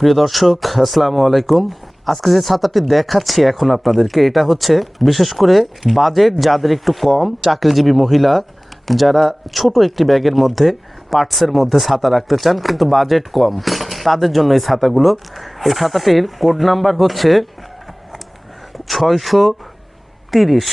প্রিয় দর্শক, আসসালামু আলাইকুম। আজকে যে ছাতাটি দেখাচ্ছি এখন আপনাদেরকে, এটা হচ্ছে বিশেষ করে বাজেট যাদের একটু কম, চাকরিজীবী মহিলা, যারা ছোট একটি ব্যাগের মধ্যে, পার্টসের মধ্যে ছাতা রাখতে চান কিন্তু বাজেট কম, তাদের জন্য এই ছাতাগুলো। এই ছাতাটির কোড নাম্বার হচ্ছে ছয়শো তিরিশ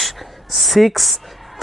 সিক্স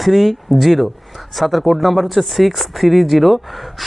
থ্রি জিরো ছাতার কোড নাম্বার হচ্ছে সিক্স থ্রি জিরো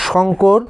শঙ্কর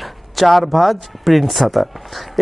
চার ভাজ প্রিন্ট ছাতা।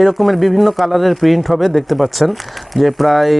এরকমের বিভিন্ন কালারের প্রিন্ট হবে, দেখতে পাচ্ছেন যে প্রায়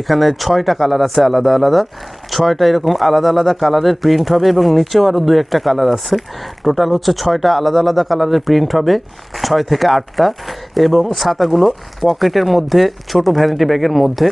এখানে ছয়টা কালার আছে আলাদা আলাদা। ছয়টা এরকম আলাদা আলাদা কালারের প্রিন্ট হবে এবং নিচেও আরও দু একটা কালার আছে। টোটাল হচ্ছে ছয়টা আলাদা আলাদা কালারের প্রিন্ট হবে, ছয় থেকে আটটা। এবং ছাতাগুলো পকেটের মধ্যে, ছোট ভ্যানিটি ব্যাগের মধ্যে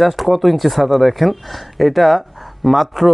জাস্ট কত ইঞ্চি ছাতা দেখেন? এটা মাত্র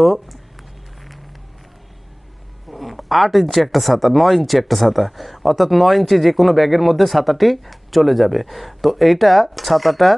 আট ইঞ্চি একটা ছাতা, নয় ইঞ্চি একটা ছাতা। অর্থাৎ নয় ইঞ্চি যে কোনো ব্যাগের মধ্যে ছাতাটি চলে যাবে। তো এইটা ছাতাটা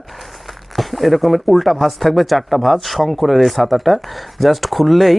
এরকমের উল্টা ভাঁজ থাকবে, চারটা ভাঁজ শঙ্করের এই ছাতাটা। জাস্ট খুললেই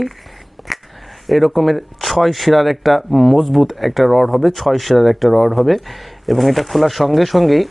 এরকমের ছয় শিরার একটা মজবুত একটা রড হবে, ছয় শিরার একটা রড হবে এবং এটা খোলার সঙ্গে সঙ্গেই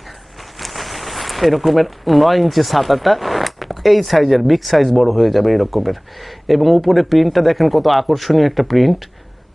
এরকমের নয় ইঞ্চি ছাতাটা এই সাইজের, বিগ সাইজ বড় হয়ে যাবে এরকমের এবং উপরে প্রিন্টটা দেখেন কত আকর্ষণীয় একটা প্রিন্ট।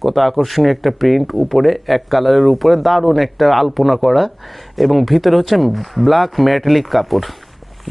কত আকর্ষণীয় একটা প্রিন্ট উপরে এক কালারের উপরে দারুণ একটা আলপনা করা এবং ভিতরে হচ্ছে ব্ল্যাক ম্যাটেলিক কাপড়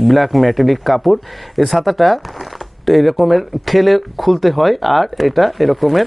ব্ল্যাক ম্যাটেলিক কাপড়। এই ছাতাটা এরকমের ঠেলে খুলতে হয় আর এটা এরকমের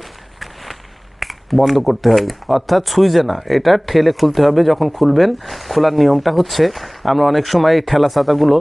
বন্ধ করতে হয়। অর্থাৎ সুইজে না, এটা ঠেলে খুলতে হবে যখন খুলবেন। খোলার নিয়মটা হচ্ছে আমরা অনেক সময় ঠেলা ছাতাগুলো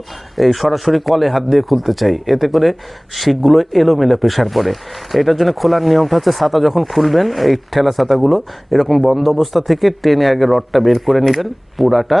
এই সরাসরি কলে হাত দিয়ে খুলতে চাই। এতে করে শিকগুলো এলোমেলো প্রেশার পড়ে। এটার জন্য খোলার নিয়মটা হচ্ছে ছাতা যখন খুলবেন, এই ঠেলা ছাতাগুলো এরকম বন্ধ অবস্থা থেকে টেনে আগে রডটা বের করে নেবেন, পুরাটা।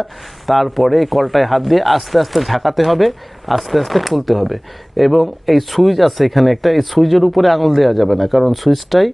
তারপরে এই কলটায় হাত দিয়ে আস্তে আস্তে ঝাঁকাতে হবে, আস্তে আস্তে খুলতে হবে। এবং এই সুইচ আছে এখানে একটা, এই সুইচের উপরে আঙুল দেওয়া যাবে না। কারণ সুইচটাই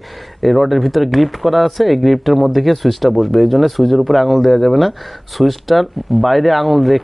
এই রডের ভিতরে গ্রিপ্ট করা আছে, এই গ্রিপ্টের মধ্যে গিয়ে সুইচটা বসবে। এই জন্য সুইচের উপরে আঙুল দেওয়া যাবে না। সুইচটার বাইরে আঙুল রেখে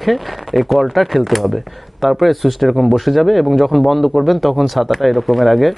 এই কলটা ঠেলতে হবে। তারপরে সুইচটা এরকম বসে যাবে এবং যখন বন্ধ করবেন তখন ছাতাটা এরকমের আগে,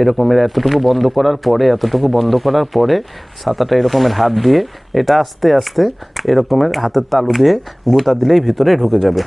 এরকমের এতটুকু বন্ধ করার পরে, এতটুকু বন্ধ করার পরে ছাতাটা এরকমের হাত দিয়ে, এটা আস্তে আস্তে এরকমের হাতের তালু দিয়ে গুঁতা দিলেই ভিতরে ঢুকে যাবে।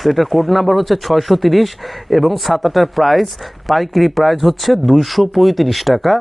তো এটার কোড নাম্বার হচ্ছে ছয়শো তিরিশ এবং সাতাটার প্রাইস পাইকারি প্রাইস হচ্ছে দুইশো পঁয়ত্রিশ টাকা।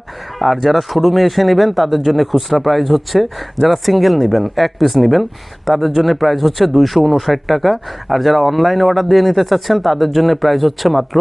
আর যারা শোরুমে এসে নেবেন, তাদের জন্য খুচরা প্রাইস হচ্ছে, যারা সিঙ্গেল নেবেন, এক পিস নেবেন, তাদের জন্য প্রাইস হচ্ছে দুইশো উনষাট টাকা। আর যারা অনলাইনে অর্ডার দিয়ে নিতে চাচ্ছেন, তাদের জন্য প্রাইস হচ্ছে মাত্র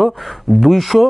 দুইশো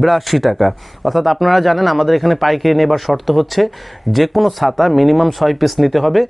বিরাশি টাকা। অর্থাৎ আপনারা জানেন আমাদের এখানে পাইকারি নেবার শর্ত হচ্ছে যে কোনো ছাতা মিনিমাম ছয় পিস নিতে হবে,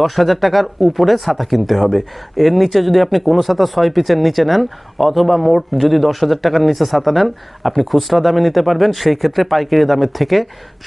দশ হাজার টাকার উপরে ছাতা কিনতে হবে। এর নিচে যদি আপনি কোনো ছাতা ছয় পিসের নিচে নেন, অথবা মোট যদি দশ হাজার টাকার নিচে ছাতা নেন, আপনি খুচরা দামে নিতে পারবেন। সেই ক্ষেত্রে পাইকারি দামের থেকে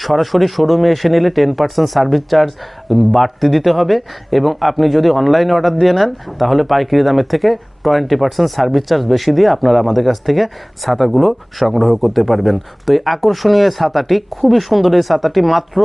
সরাসরি শোরুমে এসে নিলে টেন পার্সেন্ট সার্ভিস চার্জ বাড়তি দিতে হবে। এবং আপনি যদি অনলাইনে অর্ডার দিয়ে নেন, তাহলে পাইকারি দামের থেকে টোয়েন্টি পার্সেন্ট সার্ভিস চার্জ বেশি দিয়ে আপনারা আমাদের কাছ থেকে ছাতাগুলো সংগ্রহ করতে পারবেন। তো এই আকর্ষণীয় ছাতাটি, খুবই সুন্দর এই ছাতাটি, মাত্র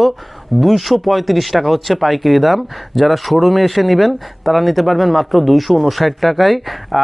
দুইশো পঁয়ত্রিশ টাকা হচ্ছে পাইকারি দাম। যারা শোরুমে এসে নেবেন, তারা নিতে পারবেন মাত্র দুইশো উনষাট টাকায়।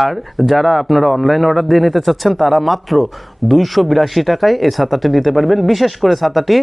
আর যারা আপনারা অনলাইন অর্ডার দিয়ে নিতে চাচ্ছেন, তারা মাত্র দুইশো বিরাশি টাকায় এই ছাতাটি নিতে পারবেন। বিশেষ করে ছাতাটি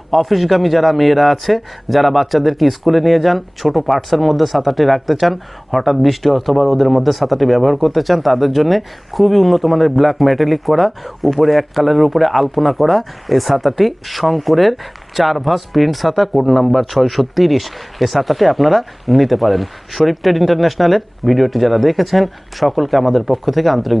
অফিসগামী যারা মেয়েরা আছে, যারা বাচ্চাদেরকে স্কুলে নিয়ে যান, ছোট পার্টসের মধ্যে ছাতাটি রাখতে চান, হঠাৎ বৃষ্টি অথবা ওদের মধ্যে ছাতাটি ব্যবহার করতে চান, তাদের জন্য খুবই উন্নত মানের ব্ল্যাক মেটালিক করা, উপরে এক কালারের উপরে আলপনা করা, এই ছাতাটি শঙ্করের চার ভাস প্রিন্ট ছাতা কোড নাম্বার ছয়শো তিরিশ। এই ছাতাটি আপনারা নিতে পারেন। শরীফ ট্রেড ইন্টারন্যাশনালের ভিডিওটি যারা দেখেছেন, সকলকে আমাদের পক্ষ থেকে আন্তরিক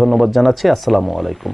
ধন্যবাদ জানাচ্ছি। আসসালামু আলাইকুম।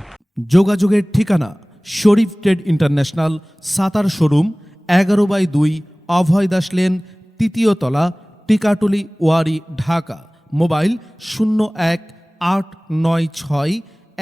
যোগাযোগের ঠিকানা Sharif trade international, Sattar showroom, এগারো বাই দুই, অভয় দাস লেন, তৃতীয় তলা, টিকাটুলি, ওয়ারি, ঢাকা। মোবাইল শূন্য এক, আট, নয়, ছয়,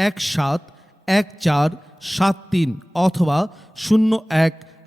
এক সাত, এক চার, সাত তিন অথবা শূন্য এক